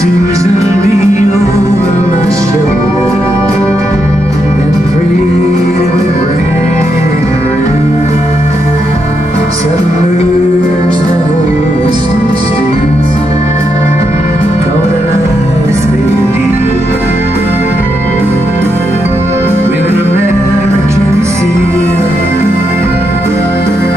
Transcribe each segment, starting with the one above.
Seasons.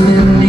listening